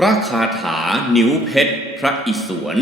พระคาถานิ้วเพชรพระอิศวร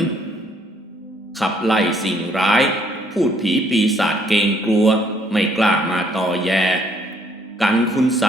ขับไล่สิ่งร้าย พูดผีปีศาจเกงกลัวไม่กล้ามาต่อแย กันคุณใส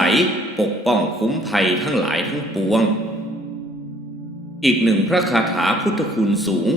ปกป้องคุ้มภัยทั้งหลายทั้งปวง อีกหนึ่งพระคาถาพุทธคุณสูง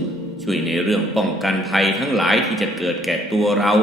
ช่วยในเรื่องป้องกันภัยทั้งหลายที่จะเกิดแก่ตัวเรา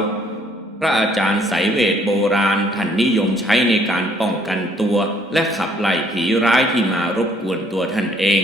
พระอาจารย์ไสยเวทโบราณท่านนิยมใช้ในการป้องกันตัว และขับไล่ผีร้ายที่มารบกวนตัวท่านเอง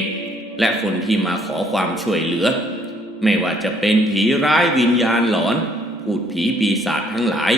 และคนที่มาขอความช่วยเหลือ ไม่ว่าจะเป็นผีร้ายวิญญาณหลอนพูดผีปีศาจทั้งหลาย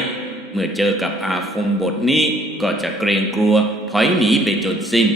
เมื่อเจอกับอาคมบทนี้ก็จะเกรงกลัวถอยหนีไปจนสิ้น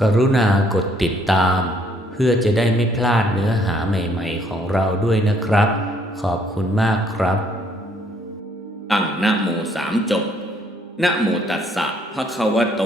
กรุณากดติดตาม เพื่อจะได้ไม่พลาดเนื้อหาใหม่ ๆ ของเราด้วยนะครับ ขอบคุณมากครับ ตั้งนะโมสามจบนะโมตัสสะภะคะวะโต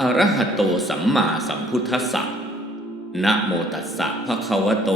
อะระหะโตสัมมาสัมพุทธัสสะนะโมตัสสะภะคะวะโต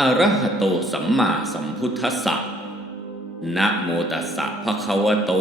อะระหะโตสัมมาสัมพุทธัสสะนะโมตัสสะภะคะวะโต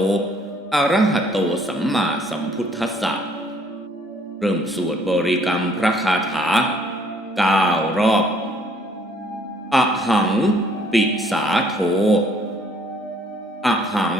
อะระหะโตสัมมาสัมพุทธัสสะเริ่มสวดบริกรรมพระคาถาก้ารอบอะหังปิสาโท หัง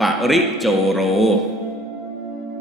ปริโจโร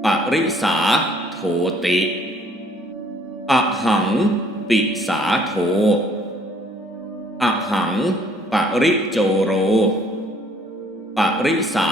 ปริสาโทติอหัง ปิสาโทอหัง ปริโจโร ปริสา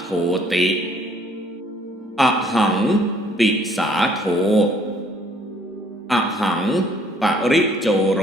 โทติอหัง ปิสาโทอหัง ปริโจโร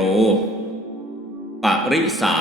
ปริสา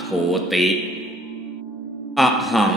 โทติ อหัง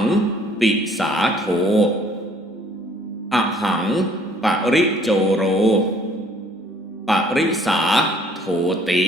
ปิสาโทอหังปริโจโร ปริสาโทติ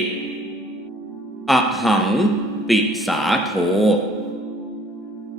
อหังปิสาโท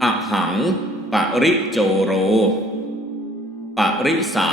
อหังปริโจโรปริสา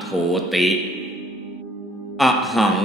โทติอหัง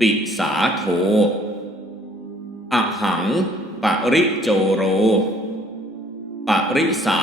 ปิสาโทอหังปริโจโร ปริสา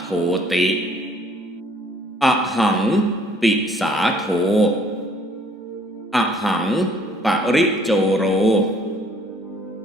โทติอหังปิสาโทอหังปริโจโร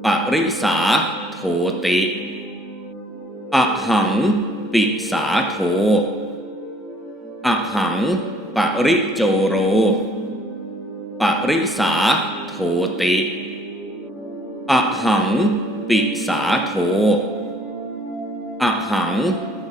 ปริสาโทติอหังปิสาโทอหังปริโจโร ปริสาโทติอหังปิสาโท หัง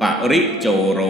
ปริโจโร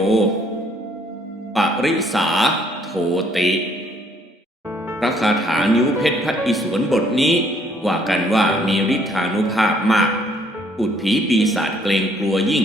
ปริสาโทติ พระคาถานิ้วเพชรพัดอิสวนบทนี้ ว่ากันว่ามีฤทธานุภาพมากอุดผีปีศาจเกรงกลัวยิ่ง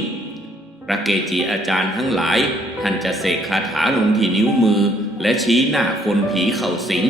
พระเกจิอาจารย์ทั้งหลาย ท่านจะเสกคาถาลงที่นิ้วมือและชี้หน้าคนผีเข่าสิง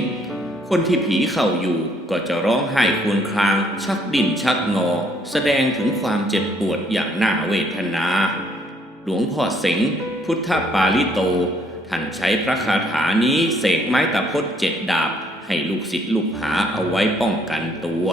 คนที่ผีเข่าอยู่ก็จะร้องไห้ครวญคราง ชักดิ้นชักงอ แสดงถึงความเจ็บปวดอย่างน่าเวทนา หลวงพ่อเสงพุทธปาลิโต ท่านใช้พระคาถานี้เสกไม้ตะพดเจ็ดดาบ ให้ลูกศิษย์ลูกหาเอาไว้ป้องกันตัว